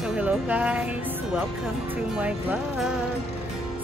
So hello guys, welcome to my vlog.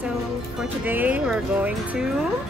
So for today, we're going to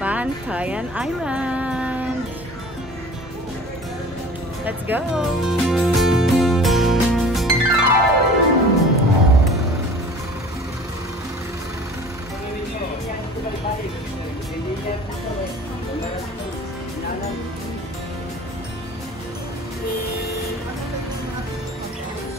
Bantayan Island. Let's go!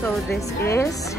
So this is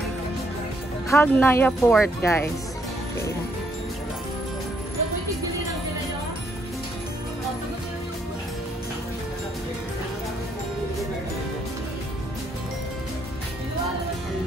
Hagnaya Port, guys. Okay.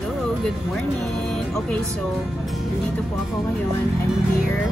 Hello, good morning. Okay, so nandito po ako ngayon. I'm here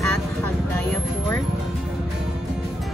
at Hagnaya Port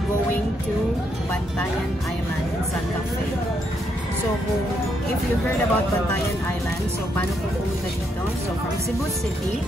going to Bantayan Island in Santa Fe. So, kung, if you heard about Bantayan Island, so paano po pumunta dito? So, from Cebu City,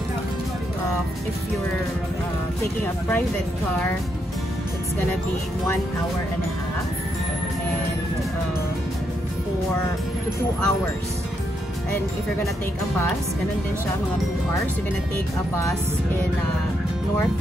uh, if you're uh, taking a private car, it's gonna be one hour and a half and uh, for to two hours. And if you're gonna take a bus, ganun din siya, mga two hours. You're gonna take a bus in uh, North,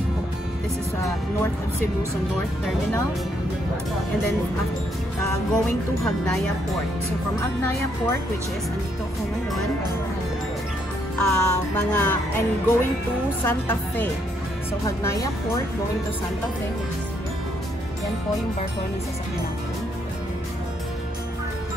this is uh, North of Cebu, so North Terminal. And then uh, going to Hagnaya Port. So from Hagnaya Port, which is, andito ko ngayon, uh, mga, and going to Santa Fe. So Hagnaya Port, going to Santa Fe, yan po yung barko ng sasakyan natin.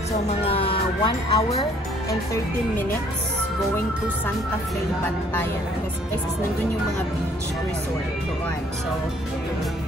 So mga 1 hour and 13 minutes going to Santa Fe, Bantayan. Kasi nandun yung mga beach resort doon. So,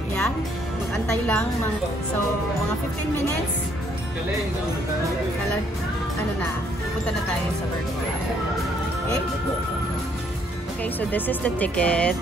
yeah. Mag-antay lang. Mga, so, mga 15 minutes. Kala, ano na, pupunta na tayo sa barko. Okay? Okay, so this is the ticket.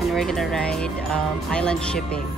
And we're gonna ride um, island shipping.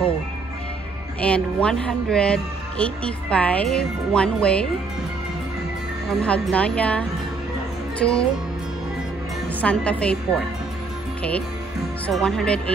Boat. And 185 one way from Hagnaya to Santa Fe Port. Okay? So 185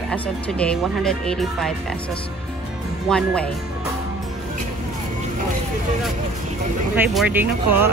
as of today, 185 pesos one way. Okay, boarding na po.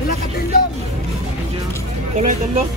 Wala ka tindong. Tuloy, tuloy.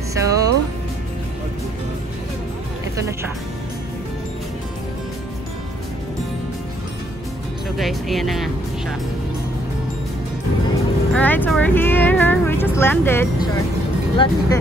So, ito na siya. So guys, ayan na nga siya. Alright, so we're here. We just landed. Sure. Landed.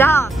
Dock.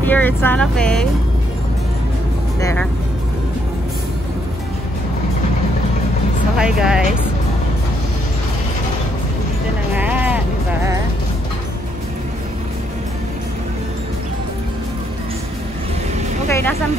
Here at Santa Fe. There. So hi guys.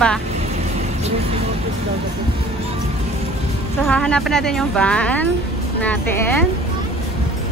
Ba? So, hahanapan natin yung van natin.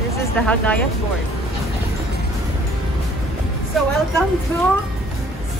This is the Hagaya Fort. So, welcome to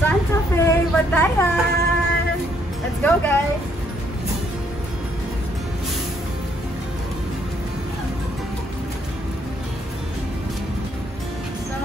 Santa Fe, Bantayan! Let's go, guys! So,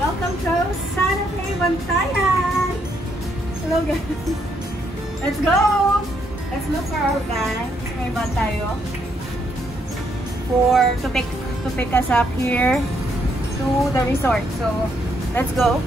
welcome to Santa Fe, Bantayan! Hello, guys! Let's go! Let's look for our van. May van tayo. For, to pick, to pick us up here to the resort. So, let's go.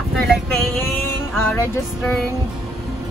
After like paying, uh, registering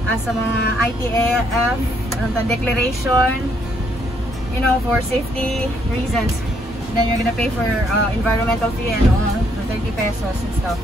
uh, sa mga ITAF, to, declaration, you know, for safety reasons. Then you're gonna pay for uh, environmental fee and all, for 30 pesos and stuff.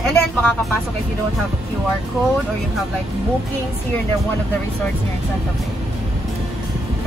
And then, makakapasok if you don't have a QR code or you have like bookings here in the, one of the resorts here in Santa Fe.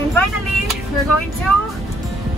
And finally, we're going to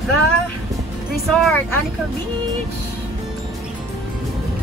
the resort, Anika Beach.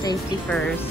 Safety first.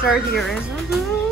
So here is Okay.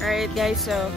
Alright guys, so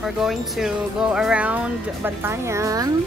we're going to go around Bantayan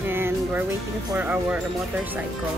and we're waiting for our motorcycle.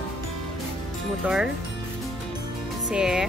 Motor. Kasi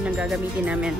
yun gagamitin namin?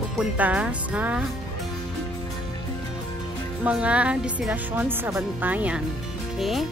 Pupunta sa mga destinasyon sa Bantayan. Okay?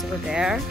So there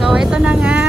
So, ito na nga.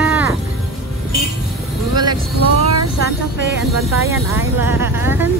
We will explore Santa Fe and Bantayan Island.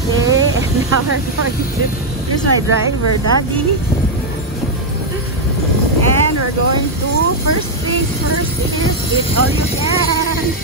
Okay, and now we're going to... Here's my driver, Doggy. And we're going to first things first is Eat All You Can.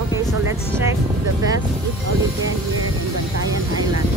Okay, so let's check the best Eat All You Can here in Bantayan Island.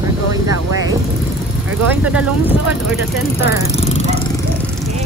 We're going that way. We're going to the Lungsod or the center. Okay. And of course, yan, mamayang gabi, humanda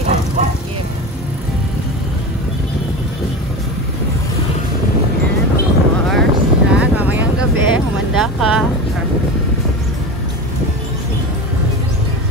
ka.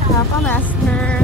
Papa Master.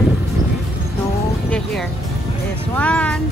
No, they're here. This one.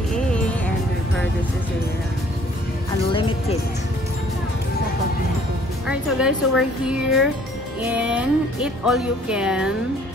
Okay, and remember this is uh, unlimited. Alright, so guys, so we're here in Eat All You Can.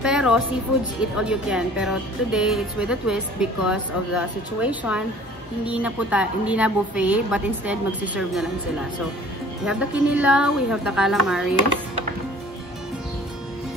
Pero, seafoods, eat all you can. Pero, today, it's with a twist because of the situation. Hindi na po hindi na buffet, but instead, magsiserve na lang sila. So, we have the kinilaw, we have the calamaris.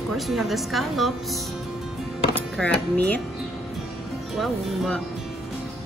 Of course, we have the scallops. Crab meat. Wow, ba?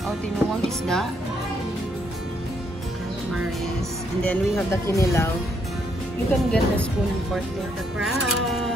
Oh, tinuwang isda. Calamaris. And then, we have the kinilaw. You can get the spoon with the crab.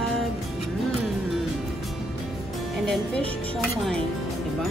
And then fish siomai, diba?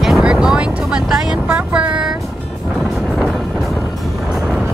And we're going to Bantayan proper.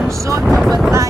Luzon Bantayan.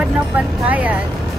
Lungsod ng Bantayan.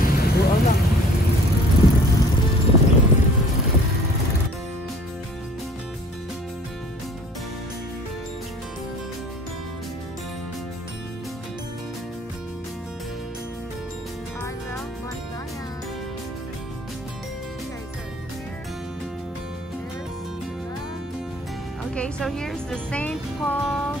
Okay, so here's the St. Paul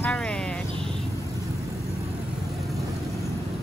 Parish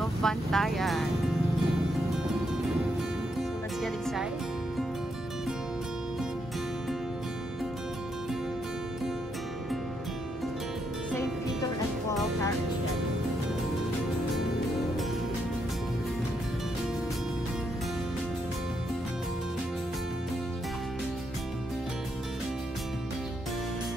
of Bantayan.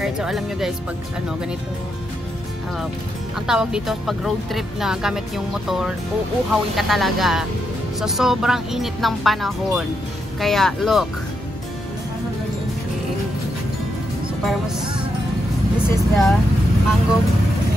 Right, so alam nyo guys, pag ano, ganito, uh, ang tawag dito, pag road trip na gamit yung motor, uuhawin ka talaga sa sobrang init ng panahon. Kaya, look. Okay. So, para mas, this is the mango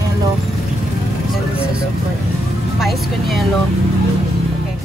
yellow. And this is super. Mais con yellow. Okay.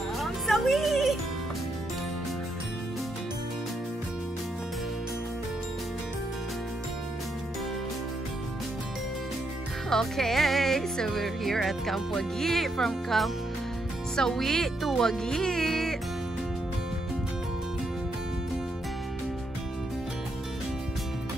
Um, sawi! Okay, so we're here at Camp Wagi from Camp Sawi to Wagi.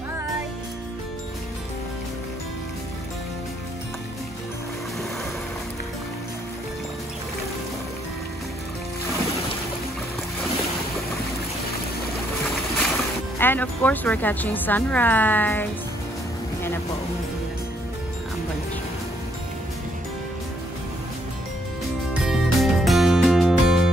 Bye. And of course, we're catching sunrise. Ayan na po.